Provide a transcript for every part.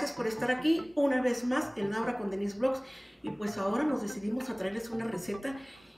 gracias por estar aquí una vez más en Laura con Denise Vlogs. Y pues ahora nos decidimos a traerles una receta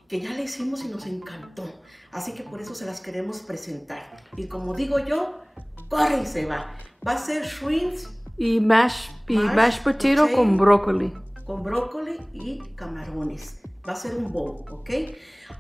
que ya le hicimos y nos encantó. Así que por eso se las queremos presentar. Y como digo yo, corre y se va. Va a ser shrimps. Y mash, y Mash mashed potato potato. con brócoli. con brócoli y camarones. Va a ser un bowl, ¿ok?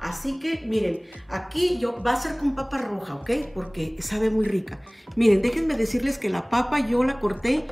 Así que miren, aquí yo va a ser con papa roja, ¿ok? Porque sabe muy rica. Miren, déjenme decirles que la papa yo la corté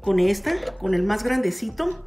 con esta, con el más grandecito,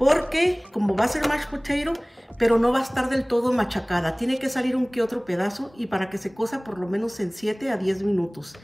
porque como va a ser mashed potato, pero no va a estar del todo machacada. Tiene que salir un que otro pedazo y para que se cosa por lo menos en 7 a 10 minutos,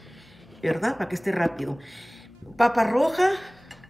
¿verdad? Para que esté rápido. Papa roja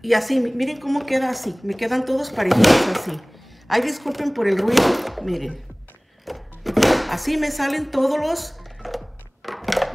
y así, mi- miren cómo queda así. Me quedan todos parejitos así. Ay, disculpen por el ruido, miren. Así me salen todos los...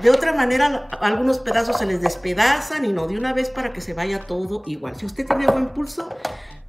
De otra manera, algunos pedazos se les despedazan y no, de una vez para que se vaya todo igual. Si usted tiene buen pulso,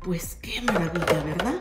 pues qué maravilla, ¿verdad?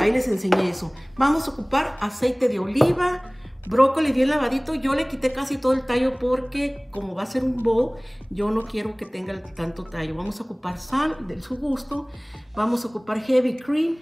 Ahí les enseñé eso. Vamos a ocupar aceite de oliva, brócoli bien lavadito. Yo le quité casi todo el tallo porque como va a ser un bowl, yo no quiero que tenga tanto tallo. Vamos a ocupar sal de su gusto. Vamos a ocupar heavy cream,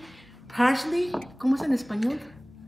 parsley, ¿cómo es en español?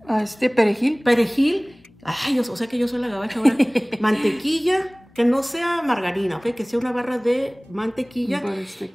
Ah, este perejil. perejil, ay, o sea que yo soy la gabacha ahora, mantequilla, que no sea margarina, ¿ok? Que sea una barra de mantequilla.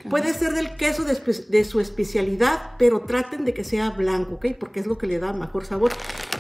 Puede ser del queso de, de su especialidad, pero traten de que sea blanco, ¿ok? Porque es lo que le da mejor sabor.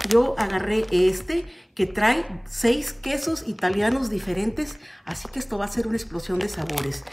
Yo agarré este que trae seis quesos italianos diferentes, así que esto va a ser una explosión de sabores.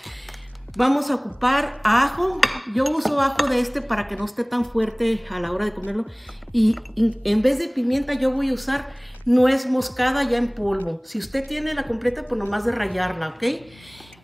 Vamos a ocupar ajo. Yo uso ajo de este para que no esté tan fuerte a la hora de comerlo. Y, en vez de pimienta yo voy a usar nuez moscada ya en polvo. Si usted tiene la completa, pues nomás de rayarla, ¿ok?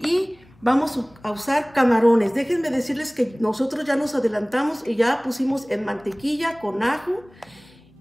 Y vamos a usar camarones. Déjenme decirles que nosotros ya nos adelantamos y ya pusimos en mantequilla con ajo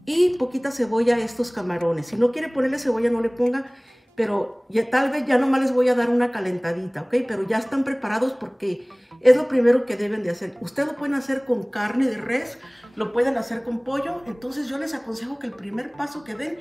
y poquita cebolla estos camarones. Si no quiere ponerle cebolla, no le ponga, pero ya, tal vez ya nomás les voy a dar una calentadita, ¿ok? Pero ya están preparados porque es lo primero que deben de hacer. Ustedes lo pueden hacer con carne de res, lo pueden hacer con pollo, entonces yo les aconsejo que el primer paso que den,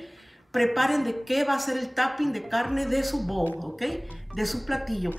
preparen de qué va a ser el tapping de carne de su bowl, ¿ok? De su platillo,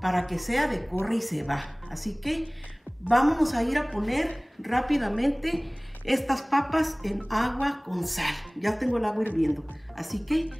para que sea de corre y se va. Así que vámonos a ir a poner rápidamente estas papas en agua con sal. Ya tengo el agua hirviendo. Así que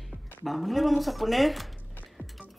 vamos, le vamos a poner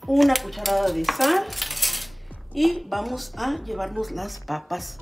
una cucharada de sal y vamos a llevarnos las papas.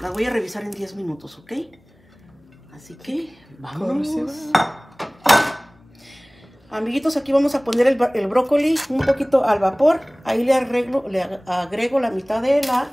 Las voy a revisar en 10 minutos, ¿ok? Así que vamos. Amiguitos, aquí vamos a poner el, el brócoli un poquito al vapor. Ahí le, arreglo, le ag- agrego la mitad de la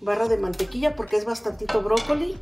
barra de mantequilla porque es bastantito brócoli.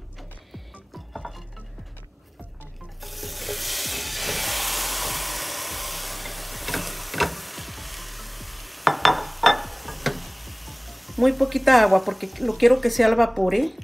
Muy poquita agua porque lo quiero que sea al vapor, ¿eh?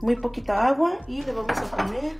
Muy poquita agua y le vamos a poner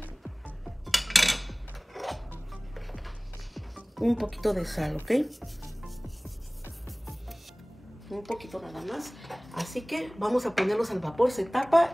un poquito de sal, ¿ok? Un poquito nada más. Así que vamos a ponerlos al vapor, se tapa.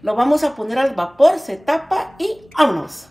Lo vamos a poner al vapor, se tapa y vámonos.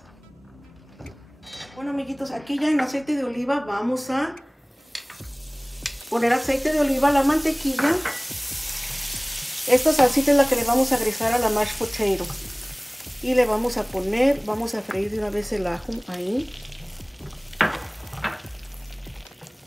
Bueno, amiguitos, aquí ya en aceite de oliva vamos a poner aceite de oliva la mantequilla. Esta salsita es la que le vamos a agregar a la mashed potato. Y le vamos a poner, vamos a freír de una vez el ajo ahí.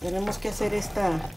Tenemos que hacer esta,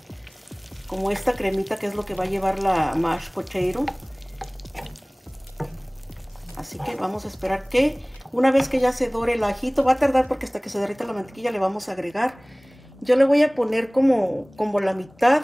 como esta cremita que es lo que va a llevar la mashed potato. Así que vamos a esperar que una vez que ya se dore el ajito, va a tardar porque hasta que se derrita la mantequilla le vamos a agregar. Yo le voy a poner como, como la mitad,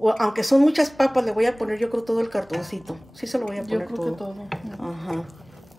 o aunque son muchas papas, le voy a poner yo creo todo el cartoncito. Sí se lo voy a poner Yo creo que todo. Ajá.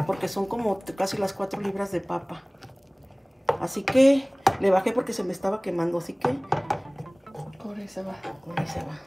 Porque son como casi las 4 libras de papa. Así que le bajé porque se me estaba quemando. Así que Corre, se va. con ahí se va.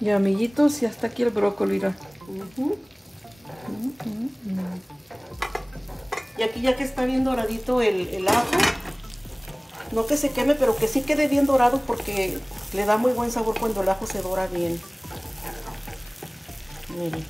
Y amiguitos, ya está aquí el brócoli. mira. Ujú. Y aquí ya que está bien doradito el, el ajo, no que se queme, pero que sí quede bien dorado porque le da muy buen sabor cuando el ajo se dora bien. Miren.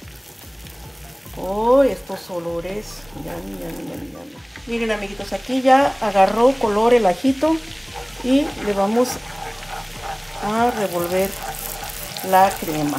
Oh, estos olores. Miren, amiguitos, aquí ya agarró color el ajito y le vamos a revolver la crema.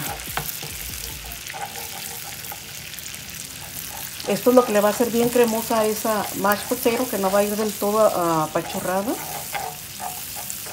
Esto es lo que le va a hacer bien cremosa a esa mashed potato, que no va a ir del todo apachurrada.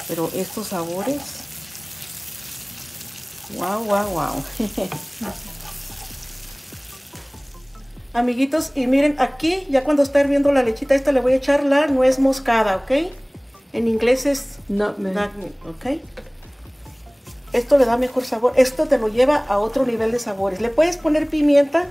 Pero estos sabores, wow, wow, wow. Amiguitos, y miren aquí, ya cuando está hirviendo la lechita esta, le voy a echar la nuez moscada, ¿ok? En inglés es Nutmeg. ¿ok? Esto le da mejor sabor. Esto te lo lleva a otro nivel de sabores. Le puedes poner pimienta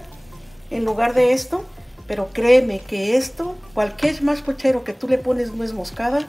en lugar de esto, pero créeme que esto, cualquier más pochero que tú le pones nuez moscada,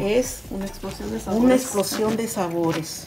es Una explosión de sabores. una explosión de sabores.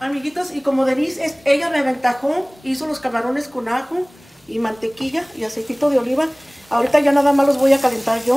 Amiguitos, y como Denise, es- ella me aventajó, hizo los camarones con ajo y mantequilla y aceitito de oliva. Ahorita ya nada más los voy a calentar yo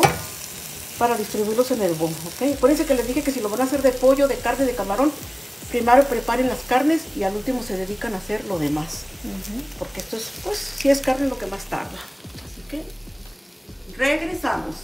para distribuirlos en el bowl, ¿ok? Acuérdense que les dije que si lo van a hacer de pollo, de carne, de camarón, primero preparen las carnes y al último se dedican a hacer lo demás. Porque esto es, pues, si es carne lo que más tarda. Así que, regresamos.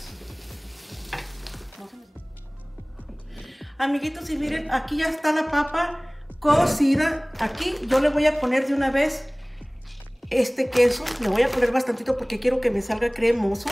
Amiguitos, y miren, aquí ya está la papa cocida. Aquí yo le voy a poner de una vez este queso. Le voy a poner bastantito porque quiero que me salga cremoso.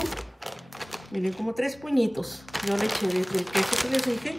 Miren, como tres puñitos. Yo le eché del queso que les dije.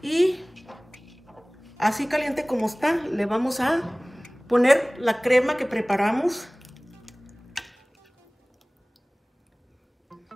Y así caliente como está, le vamos a poner la crema que preparamos.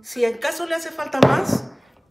Si en caso le hace falta más,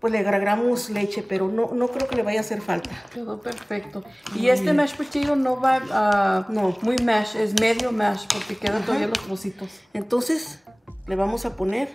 pues le agregamos leche, pero no, no creo que le vaya a hacer falta. Quedó perfecto. Y este mashed potato no va ah, No. muy mash, es medio mash porque quedan todavía los trocitos. Entonces le vamos a poner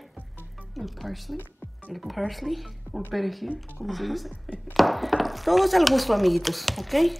El parsley el parsley. o el perejil, como se dice. Todo es al gusto, amiguitos, ¿ok?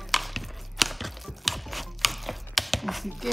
Así que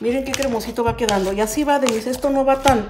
Miren qué cremosito va quedando. Y así va, Denise. Esto no va tan...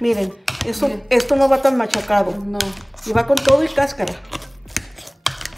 Miren, Miren. esto no va tan machacado. no. Y va con todo y cáscara.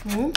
¿Mm?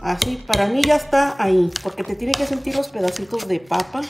Así, para mí ya está ahí. Porque te tiene que sentir los pedacitos de papa.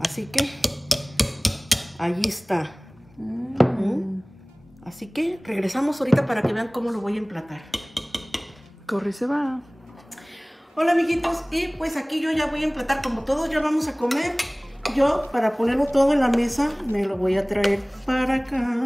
Así que... Allí está. ¿Mm? Así que regresamos ahorita para que vean cómo lo voy a emplatar. Corre y se va. Hola amiguitos, y pues aquí yo ya voy a emplatar, como todos ya vamos a comer, yo para ponerlo todo en la mesa me lo voy a traer para acá.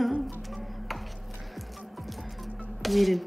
Miren.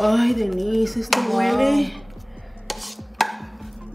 Ay, Denise, esto Wow. huele.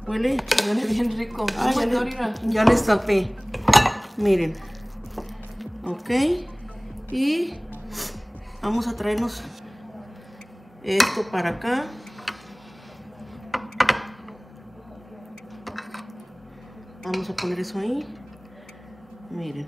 Huele. Huele bien rico. Ah, ya, le, ya les tapé. Miren. Ok. Y vamos a traernos esto para acá. Vamos a poner eso ahí. Miren.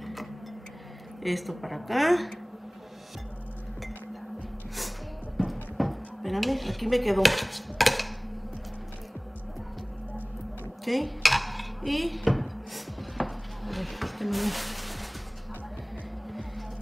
Esto para acá. Espérame, aquí me quedó. Ok. Y. a ver, este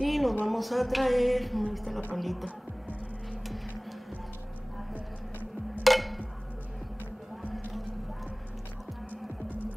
Y nos vamos a traer. ¿Dónde está la palita?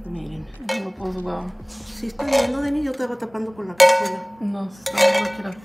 Miren. No, pues wow. Si está viendo, Denny, yo estaba tapando con la cazuela. No, se está viendo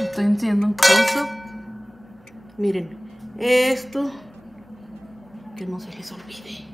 Estoy haciendo un close-up. Miren, esto. Que no se les olvide.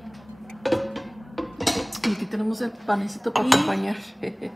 Y aquí tenemos el panecito para Y- acompañar.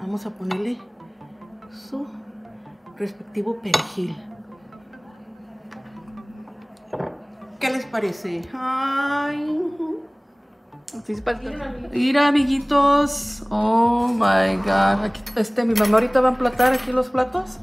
Vamos a ponerle su respectivo perejil. ¿Qué les parece? Ay. Mira, amiguitos. Oh my god. Aquí, este, mi mamá ahorita va a emplatar aquí los platos.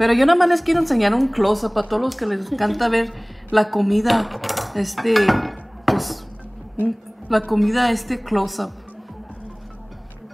Pero yo nada más les quiero enseñar un close-up a todos los que les encanta ver la comida. Este, pues, la comida, este close-up.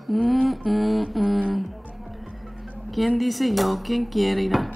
Mm, mm, mm. ¿Quién dice yo? ¿Quién quiere ir a?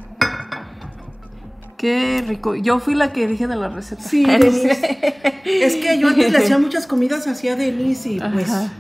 Qué rico. Yo fui la que dije de la receta. Sí, Denise. Es que yo antes le hacía muchas comidas hacia Denise y pues Ajá.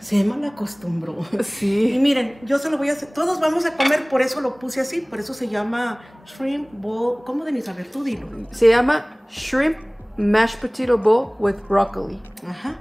Se mal acostumbró. Y Sí. miren, yo se lo voy a hacer. Todos vamos a comer, por eso lo puse así. Por eso se llama shrimp bowl. ¿Cómo, Denise? A ver, tú dilo. Se llama Shrimp Mashed Potato Bowl with Broccoli. Ajá.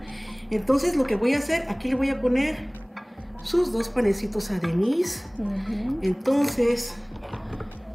Entonces lo que voy a hacer, aquí le voy a poner sus dos panecitos a Denise. Entonces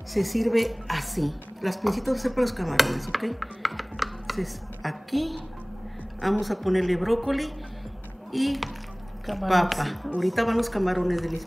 se sirve así. Las a ser para los camarones, ¿ok? Entonces aquí vamos a ponerle brócoli y papa. Ahorita van los camarones, Denise.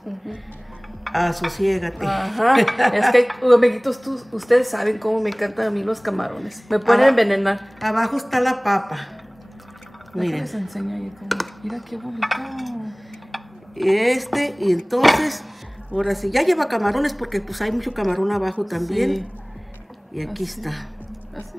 Asociégate. Ajá. Es que, amiguitos, tú, ustedes saben cómo me encantan a mí los camarones. Me pueden envenenar. Abajo está la papa. Miren. Les enseño ahí cómo. Mira qué bonito. Este, y entonces, ahora sí, ya lleva camarones porque pues hay mucho camarón abajo también. Y aquí está. Así.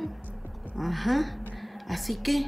Ajá. Así que,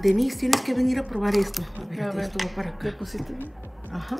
Denise, tienes que venir a probar esto. A ver, a ver esto va para acá. ¿Le pusiste bien? Ajá.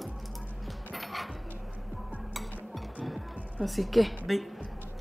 Así que.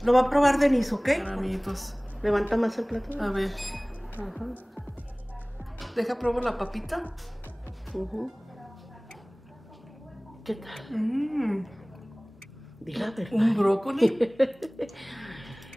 Lo va a probar Denise, ¿ok? Amiguitos. Levanta más el plato. A ver. Ajá. Deja probar la papita. ¿Qué tal? Mm. Un brócoli.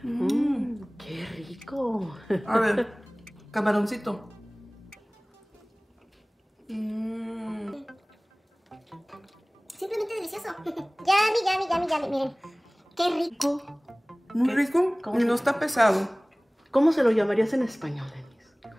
Mm, ¡Qué rico! A ver, camaroncito. Mm. Simplemente delicioso. yami, yami, yami, yami. Miren, qué rico. Muy rico y no está pesado. ¿Cómo se lo llamarías en español, Denise?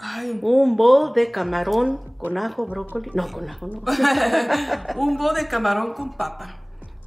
Ay. Un bowl de camarón con ajo, brócoli. No, con ajo no. Un bowl de camarón con papa.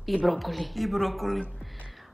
Y brócoli. Y brócoli.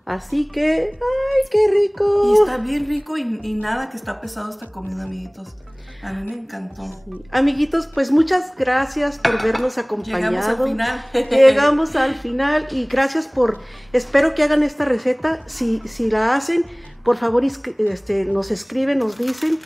Así que, ¡ay, qué rico! Y está bien rico y, nada que está pesado esta comida, amiguitos. A mí me encantó. Amiguitos, pues muchas gracias por vernos acompañado. Llegamos al final. Llegamos al final y gracias por, espero que hagan esta receta. Si, si la hacen, por favor este, nos escriben, nos dicen.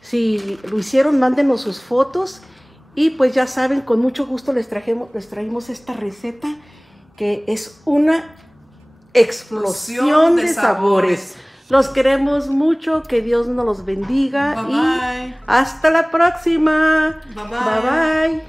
Si lo hicieron, mándenos sus fotos. Y pues ya saben, con mucho gusto les, trajemos, les traímos esta receta que es una explosión de, sabores. Los queremos mucho, que Dios nos los bendiga y hasta la próxima. Bye bye. Bye bye.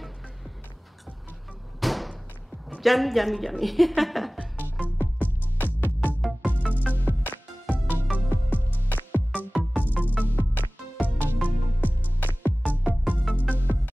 Yami, yami, yami.